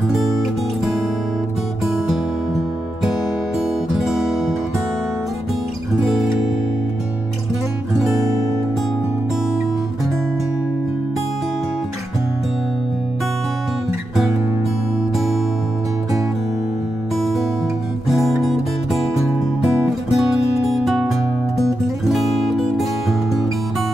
Bye.